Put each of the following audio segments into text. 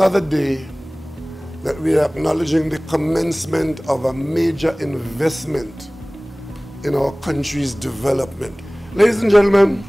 other day that we are acknowledging the commencement of a major investment in our country's development. Ladies and gentlemen,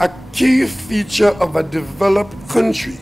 a key feature of a developed country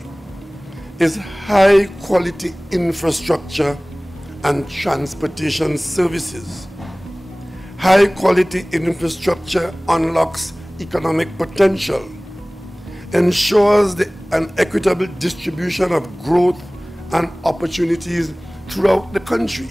is high quality infrastructure and transportation services. High quality infrastructure unlocks economic potential, ensures the, an equitable distribution of growth and opportunities throughout the country,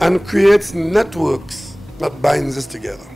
and creates networks that binds us together.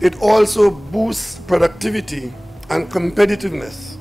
It also boosts productivity and competitiveness,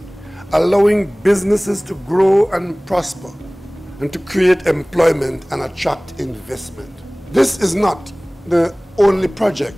allowing businesses to grow and prosper and to create employment and attract investment. This is not the only project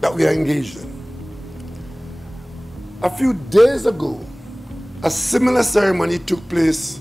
that we are engaged in. A few days ago, a similar ceremony took place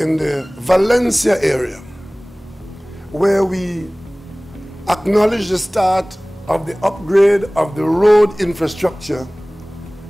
in the Valencia area, where we acknowledged the start of the upgrade of the road infrastructure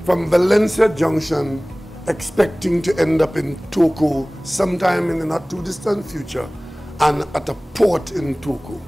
from Valencia Junction, expecting to end up in Toco sometime in the not too distant future and at a port in Toco.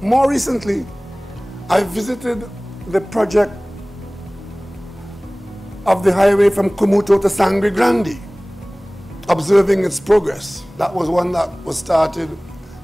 More recently, I visited the project of the highway from Cumuto to Sangre Grande, observing its progress. That was one that was started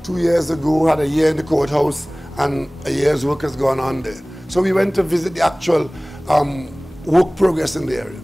two years ago, had a year in the courthouse, and a year's work has gone on there. So we went to visit the actual um, work progress in the area.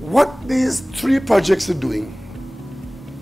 What these three projects are doing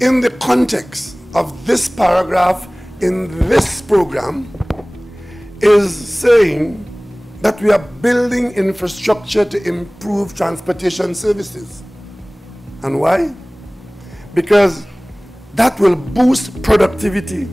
in the context of this paragraph in this program is saying that we are building infrastructure to improve transportation services. And why? Because that will boost productivity,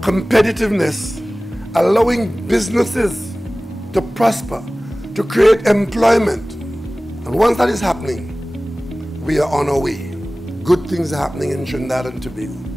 competitiveness, allowing businesses to prosper, to create employment. And once that is happening, we are on our way. Good things are happening in Trinidad and Tobago.